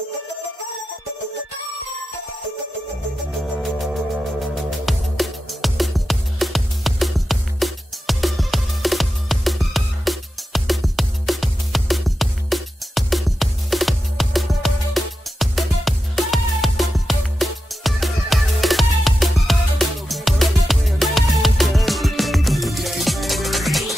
Always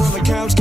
on the couch,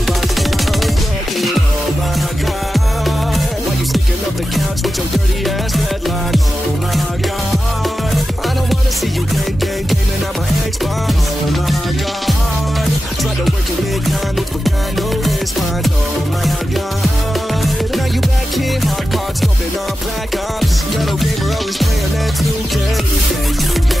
black ops. Got a gamer always playing that 2K. 2K, 2K,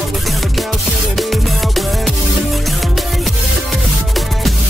Always on the couch, getting in my way.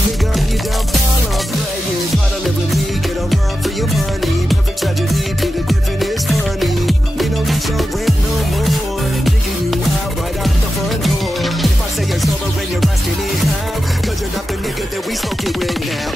Nigga, you down, fall I'm playing. Live with me, get a run for your money. Perfect tragedy, Peter Griffin is funny. We don't need your rent no more. Kicking you out right out the front door. If I say it's over and you're asking me how, cause you're not the nigga that we smoking with now.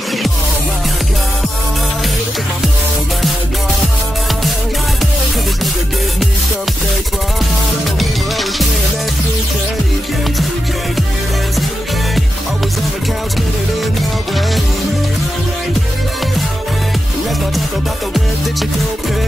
about the way that you go.